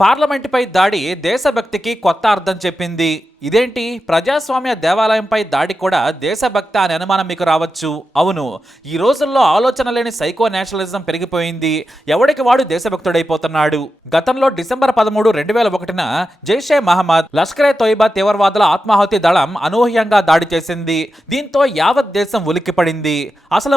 పార్లమెంటుపై దాడి దేశభక్తికి కొత్త అర్థం చెప్పింది. ఇదేంటి? ప్రజాస్వామ్య దేవాలయంపై దాడి కూడా దేశభక్త అనే అనుమానం మీకు రావచ్చు. అవును ఈ రోజుల్లో ఆలోచన లేని సైకో నేషనలిజం పెరిగిపోయింది. ఎవడికి వాడు దేశభక్తుడైపోతున్నాడు? గతంలో డిసెంబర్ పదమూడు రెండు వేల ఒకటిన జైషే మహమ్మద్ లష్కరే తోయిబా తీవ్రవాదుల ఆత్మాహుతి దళం అనూహ్యంగా దాడి చేసింది. దీంతో యావత్ దేశం ఉలిక్కిపడింది అసలు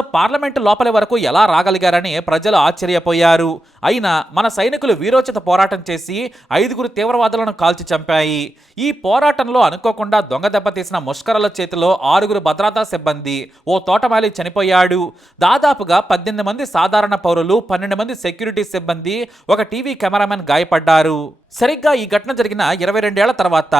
పార్లమెంటు లోపలి వరకు ఎలా రాగలిగారని ప్రజలు ఆశ్చర్యపోయారు. అయినా మన సైనికులు వీరోచిత పోరాటం చేసి ఐదుగురు తీవ్రవాదులను కాల్చి చంపాయి. ఈ పోరాటంలో అనుకోకుండా దొంగ దెబ్బతీసిన ముష్కరల చేతిలో ఆరుగురు భద్రతా సిబ్బంది ఓ తోటమాలి చనిపోయాడు. దాదాపుగా పద్దెనిమిది మంది సాధారణ పౌరులు పన్నెండు మంది సెక్యూరిటీ సిబ్బంది ఒక టీవీ కెమెరామెన్ గాయపడ్డారు. సరిగ్గా ఈ ఘటన జరిగిన ఇరవై రెండేళ్ళ తర్వాత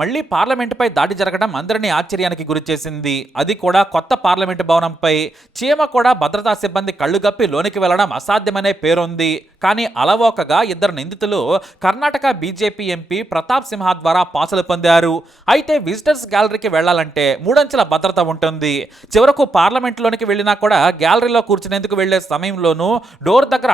మళ్ళీ పార్లమెంటుపై దాడి జరగడం అందరినీ ఆశ్చర్యానికి గురిచేసింది అది కూడా కొత్త పార్లమెంటు భవనంపై చీమ కూడా భద్రతా సిబ్బంది కళ్ళుగప్పి లోనికి వెళ్ళడం అసాధ్యమనే పేరుంది. కానీ అలవోకగా ఇద్దరు నిందితులు కర్ణాటక బీజేపీ ఎంపీ ప్రతాప్ సింహ ద్వారా పాసులు పొందారు. అయితే విజిటర్స్ గ్యాలరీకి వెళ్ళాలంటే మూడంచెల భద్రత ఉంటుంది. చివరకు పార్లమెంటులోనికి వెళ్ళినా కూడా గ్యాలరీలో కూర్చునేందుకు వెళ్ళే సమయంలోనూ డోర్ దగ్గర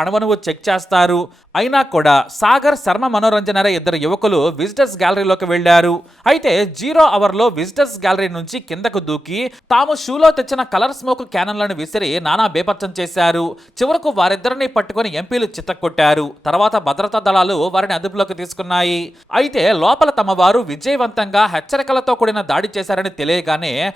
అణువణువు చెక్ చేస్తారు. అయినా కూడా సాగర్ శర్మ మనోరంజన్ అనే ఇద్దరు యువకులు విజిటర్స్ గ్యాలరీలోకి వెళ్ళారు అయితే జీరో అవర్లో విజిటర్స్ గ్యాలరీ నుంచి కిందకు దూకి తాము షూలో తెచ్చిన కలర్ స్మోక్ క్యానన్లను విసిరి నానా బేపచ్చం చేశారు. చివరకు వారిద్దరిని పట్టుకొని ఎంపీలు చిత్తకొట్టారు తర్వాత భద్రతా దళాలు వారిని అదుపులోకి తీసుకున్నాయి. అయితే లోపల తమ వారు విజయవంతంగా హెచ్చరికలతో కూడిన దాడి చేశారని తెలియగానే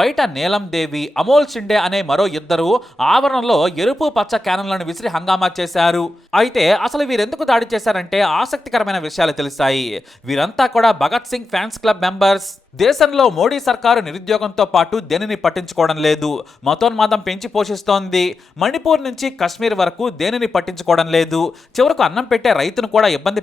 బయట నీలం దేవి అమోల్ షిండే అనే మరో ఇద్దరు ఆవరణలో ఎరుపు పచ్చ క్యానన్లను విసిరి హంగామా చేశారు. అయితే అసలు వీరెందుకు దాడి చేశారంటే ఆసక్తికరమైన విషయాలు తెలుస్తాయి. వీరంతా కూడా Bhagat Singh fans club members. దేశంలో మోడీ సర్కారు నిరుద్యోగంతో పాటు దేనిని పట్టించుకోవడం లేదు? మతోన్మాదం పెంచి పోషిస్తోంది. మణిపూర్ నుంచి కశ్మీర్ వరకు దేనిని పట్టించుకోవడం లేదు? చివరకు అన్నం పెట్టే రైతును కూడా ఇబ్బంది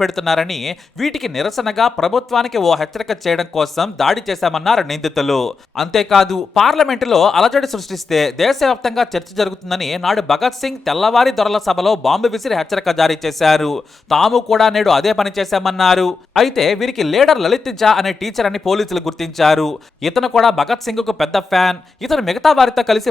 పెడుతున్నారని వీటికి నిరసనగా ప్రభుత్వానికి ఓ హెచ్చరిక చేయడం కోసం దాడి చేశామన్నారు నిందితులు. అంతేకాదు పార్లమెంటులో అలజడి సృష్టిస్తే దేశవ్యాప్తంగా చర్చ జరుగుతుందని నాడు భగత్ సింగ్ తెల్లవారి దొరల సభలో బాంబు విసిరి హెచ్చరిక జారీ చేశారు. తాము కూడా నేడు అదే పని చేశామన్నారు. అయితే వీరికి లీడర్ లలిత్ జా అనే టీచర్ అని పోలీసులు గుర్తించారు. ఇతను కూడా భగత్ సింగ్కు పెద్ద ఫ్యాన్. ఇతను మిగతా వారితో కలిసి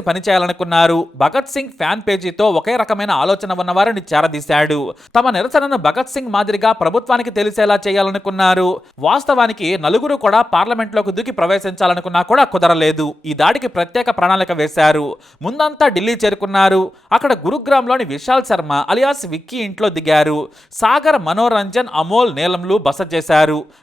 పనిచేయాలనుకున్నారు భగత్ సింగ్ ఫ్యాన్ పేజీతో ఒకే రకమైన ఆలోచన ఉన్నవారిని చేరదీశాడు. తమ నిరసనను భగత్ సింగ్ మాదిరిగా ప్రభుత్వానికి తెలిసేలా చేయాలనుకున్నారు. వాస్తవానికి నలుగురు కూడా పార్లమెంట్లోకి దూకి ప్రవేశించాలనుకున్నా కూడా కుదరలేదు. ఈ దాడికి ప్రత్యేక ప్రణాళిక వేశారు. ముందంతా ఢిల్లీ చేరుకున్నారు. అక్కడ గురుగ్రామ్లోని విశాల్ శర్మ అలియాస్ విక్కీ ఇంట్లో దిగారు. సాగర్ మనోరంజన్ అమోల్ నీలంలు బస చేశారు.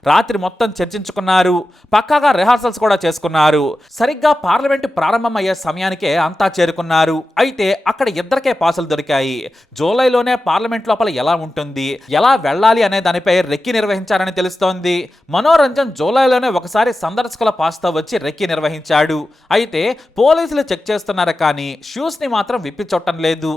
రాత్రి మొత్తం చర్చించుకున్నారు. పక్కాగా రిహార్సల్స్ కూడా చేసుకున్నారు. సరిగ్గా పార్లమెంటు ప్రారంభమయ్యే సమయానికే అంతా చేరుకున్నారు. అయితే అక్కడ ఇద్దరికే పాసులు దొరికాయి. జూలైలోనే పార్లమెంట్ లోపల ఎలా ఉంటుంది? ఎలా వెళ్ళాలి అనే దానిపై రెక్కి నిర్వహించారని తెలుస్తోంది. మనోరంజన్ జూలైలోనే ఒకసారి సందర్శకుల పాస్తో వచ్చి రెక్కి నిర్వహించాడు. అయితే పోలీసులు చెక్ చేస్తున్నారు కానీ షూస్ని మాత్రం విప్పి చూడటం లేదు.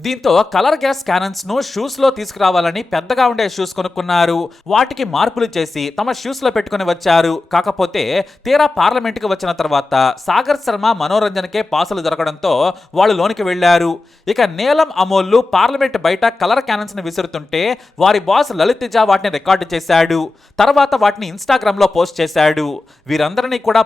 దీంతో కలర్ గ్యాస్ క్యానన్స్ను షూస్లో తీసుకురావాలని పెద్దగా ఉండే షూస్ కొనుక్కున్నారు. వాటికి మార్పులు చేసి తమ షూస్లో పెట్టుకుని వచ్చారు. కాకపోతే తీరా పార్లమెంట్కి వచ్చిన తర్వాత సాగర్ శర్మ మనోరంజన్కే పాసులు దొరకడంతో వాళ్ళు లోనికి వెళ్ళారు ఇక నీలం అమోల్లు పార్లమెంట్ బయట కలర్ క్యానన్స్ని విసురుతుంటే వారి బాస్ లలిత్జా వాటిని రికార్డు చేశాడు. తర్వాత వాటిని ఇన్స్టాగ్రామ్లో పోస్ట్ చేశాడు. వీరందరినీ కూడా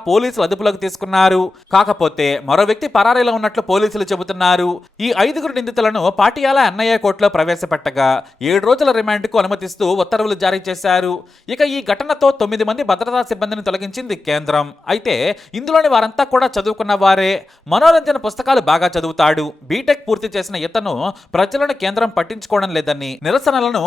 పోలీసులు అదుపులోకి తీసుకున్నారు. కాకపోతే మరో వ్యక్తి పరారీలో ఉన్నట్లు పోలీసులు చెబుతున్నారు. ఈ ఐదుగురు నిందితులను పాటియాల ఎన్ఐఏ కోర్టులో ప్రవేశపెట్టగా ఏడు రోజుల రిమాండ్కు అనుమతిస్తూ ఉత్తర్వులు జారీ చేశారు. ఇక ఈ ఘటనతో తొమ్మిది మంది భద్రతా సిబ్బందిని తొలగించింది కేంద్రం. అయితే ఇందులోని వారంతా కూడా చదువుకున్న వారే మనోరంజన పుస్తకాలు బాగా చదువుతాడు. బీటెక్ పూర్తి చేసిన ఇతను ప్రజలను కేంద్రం పట్టించుకోవడం లేదని నిరసనలను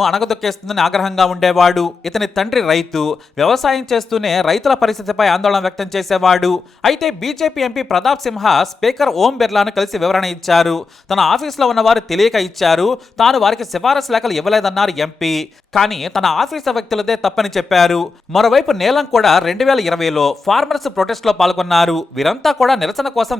అణగదొక్కేస్తుందని ఆగ్రహంగా ఉండేవాడు. ఇతని తండ్రి రైతు వ్యవసాయం చేస్తూనే రైతుల పరిస్థితిపై ఆందోళన వ్యక్తం చేసేవాడు. అయితే BJP MP Pratap Simha speaker Om బిర్లాను కలిసి వివరణ ఇచ్చారు. తన ఆఫీసులో ఉన్నవారు తెలియక ఇచ్చారు. తాను వారికి సిఫారసు లేఖలు ఇవ్వలేదన్నారు ఎంపీ. కానీ తన ఆఫీసు వ్యక్తులదే తప్పని చెప్పారు. మరోవైపు నీలం కూడా రెండు వేల ఇరవైలో ఫార్మర్స్ ప్రొటెస్ట్లో పాల్గొన్నారు. వీరంతా కూడా నిరసన కోసం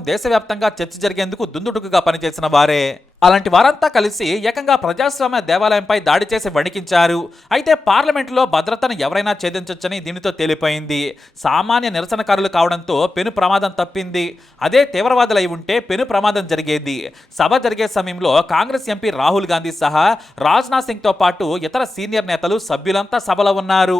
దేశవ్యాప్తంగా చర్చ జరిగేందుకు దుందుడుకుగా పనిచేసిన వారే. అలాంటి వారంతా కలిసి ఏకంగా ప్రజాస్వామ్య దేవాలయంపై దాడి చేసి వణికించారు. అయితే పార్లమెంటులో భద్రతను ఎవరైనా ఛేదించొచ్చని దీనితో తేలిపోయింది. సామాన్య నిరసనకారులు కావడంతో పెను ప్రమాదం తప్పింది. అదే తీవ్రవాదులై ఉంటే పెను ప్రమాదం జరిగేది. సభ జరిగే సమయంలో కాంగ్రెస్ ఎంపీ రాహుల్ గాంధీ సహా రాజ్నాథ్ సింగ్తో పాటు ఇతర సీనియర్ నేతలు సభ్యులంతా సభలో ఉన్నారు.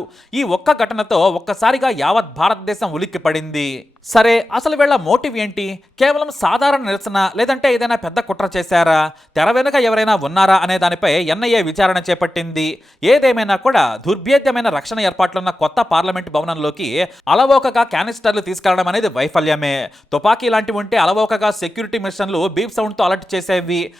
ఈ ఒక్క ఘటనతో ఒక్కసారిగా యావత్ భారతదేశం ఉలిక్కిపడింది. సరే అసలు వీళ్ళ మోటివ్ ఏంటి? కేవలం సాధారణ నిరసన లేదంటే ఏదైనా పెద్ద కుట్ర చేశారా? తెర వెనుక ఎవరైనా ఉన్నారా అనే దానిపై ఎన్ఐఏ విచారణ చేపట్టింది. ఏదేమైనా కూడా దుర్భేద్యమైన రక్షణ ఏర్పాట్లున్న కొత్త పార్లమెంట్ భవనంలోకి అలవోకగా క్యానిస్టర్లు తీసుకెళ్ళడం అనేది వైఫల్యమే. తుపాకీ లాంటివి ఉంటే అలవోకగా సెక్యూరిటీ మిషన్లు బీప్ సౌండ్తో అలర్ట్ చేసేవి.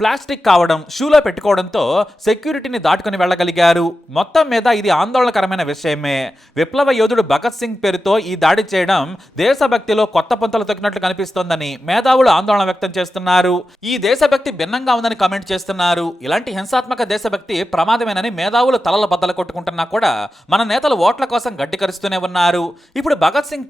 ప్లాస్టిక్ కావడం షూలో పెట్టుకోవడంతో సెక్యూరిటీని దాటుకుని వెళ్ళగలిగారు. మొత్తం మీద ఇది ఆందోళనకరమైన విషయమే. విప్లవ యోధుడు భగత్ సింగ్ పేరుతో ఈ దాడి చేయడం దేశభక్తి దేశభక్తిలో కొత్త పంతలు తొక్కినట్లు కనిపిస్తోందని మేధావులు ఆందోళన వ్యక్తం చేస్తున్నారు. ఈ దేశభక్తి భిన్నంగా ఉందని కామెంట్ చేస్తున్నారు. ఇలాంటి హింసాత్మక దేశభక్తి ప్రమాదమేనని మేధావులు తలల బద్దలు కొట్టుకుంటున్నా కూడా మన నేతలు ఓట్ల కోసం గడ్డికరుస్తూనే ఉన్నారు. ఇప్పుడు భగత్ సింగ్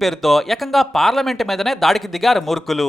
పేరుతో ఏకంగా పార్లమెంట్ మీదనే దాడికి దిగారు మూర్ఖులు.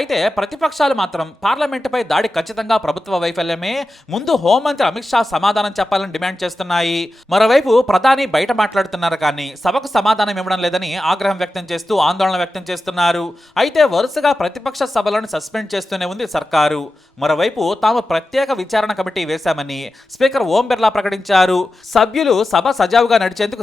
అయితే ప్రతిపక్షాలు మాత్రం పార్లమెంటుపై దాడి ఖచ్చితంగా ప్రభుత్వ వైఫల్యమే. ముందు హోంమంత్రి అమిత్ షా సమాధానం చెప్పాలని డిమాండ్ చేస్తున్నాయి. మరోవైపు ప్రధాని బయట మాట్లాడుతున్నారు కానీ సభకు సమాధానం ఇవ్వడం లేదని ఆగ్రహం వ్యక్తం చేస్తూ ఆందోళన వ్యక్తం చేస్తున్నారు. అయితే వరుసగా ప్రతిపక్ష సభలను సస్పెండ్ చేస్తూనే ఉంది సర్కారు. మరోవైపు తాము ప్రత్యేక విచారణ కమిటీ వేశామని స్పీకర్ ఓం బిర్లా ప్రకటించారు. సభ్యులు సభ సజావుగా నడిచేందుకు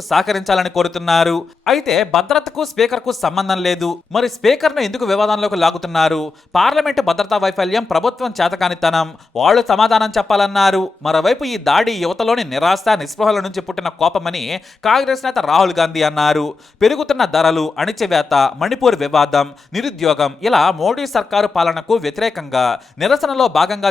సహకరించాలని కోరుతున్నారు. అయితే భద్రతకు స్పీకర్కు సంబంధం లేదు. మరి స్పీకర్ను ఎందుకు వివాదంలోకి లాగుతున్నారు? పార్లమెంటు భద్రతా వైఫల్యం ప్రభుత్వం చేతకానితనం. వాళ్ళు సమాధానం చెప్పాలన్నారు. మరోవైపు ఈ దాడి యువతలోని నిరాశ నిస్పృహల నుంచి పుట్టిన కోపమని కాంగ్రెస్ నేత రాహుల్ గాంధీ అన్నారు. పెరుగుతున్న ధరలు అణిచివేత మణిపూర్ వివాదం నిరుద్యోగం ఇలా మోడీ సర్కారు పాలనకు వ్యతిరేకంగా నిరసనలో భాగంగా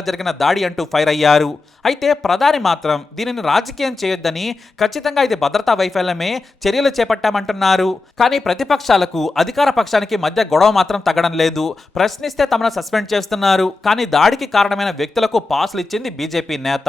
జరిగిన దాడి అంటూ ఫైర్ అయ్యారు. అయితే ప్రధాని మాత్రం దీనిని రాజకీయం చేయొద్దని ఖచ్చితంగా ఇది భద్రతా వైఫల్యమే చర్యలు చేపట్టామంటున్నారు. కానీ ప్రతిపక్షాలకు అధికార పక్షానికి మధ్య గొడవ మాత్రం తగ్గడం లేదు. ప్రశ్నిస్తే తమను సస్పెండ్ చేస్తున్నారు. కానీ దాడికి కారణమైన వ్యక్తులకు పాసులు ఇచ్చింది బీజేపీ నేత.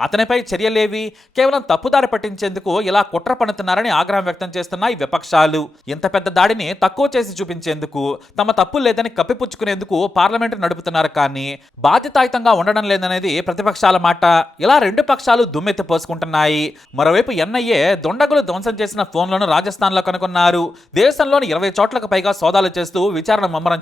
అతనిపై చర్యలేవి కేవలం తప్పుదారి పట్టించేందుకు ఇలా కుట్ర పన్నుతున్నారని ఆగ్రహం వ్యక్తం చేస్తున్న విపక్షాలు. ఇంత పెద్ద దాడిని తక్కువ చేసి చూపించేందుకు తమ తప్పు లేదని కప్పిపుచ్చుకునేందుకు పార్లమెంటు నడుపుతున్నారు. కానీ బాధ్యతాయుతంగా ఉండడం లేదనేది ప్రతిపక్షాల మాట. ఇలా రెండు పక్షాలు దుమ్మెత్తి పోసుకుంటున్నాయి. మరోవైపు ఎన్ఐఏ దొండగులు ధ్వంసం చేసిన ఫోన్లను రాజస్థాన్లో కనుగొన్నారు. దేశంలోని ఇరవై చోట్లకు పైగా సోదాలు చేస్తూ విచారణ ముమ్మరం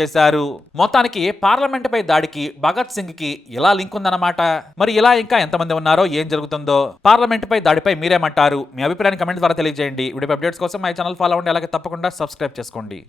చేశారు. మొత్తానికి పార్లమెంటుపై దాడికి భగత్ సింగ్కి ఇలా లింక్ ఉందన్నమాట. మరి ఇలా ఇంకా ఎంతమంది ఉన్నారో ఏం జరుగుతుందో పార్లమెంటుపై దాడిపై మీరేమంటారు? మీ అభిప్రాయాన్ని కమెంట్ ద్వారా తెలియజేయండి. వీడియో అప్డేట్స్ కోసం మై ఛానల్ ఫాలో అవ్వండి. అలాగే తప్పకుండా సబ్స్క్రైబ్ చేసుకోండి.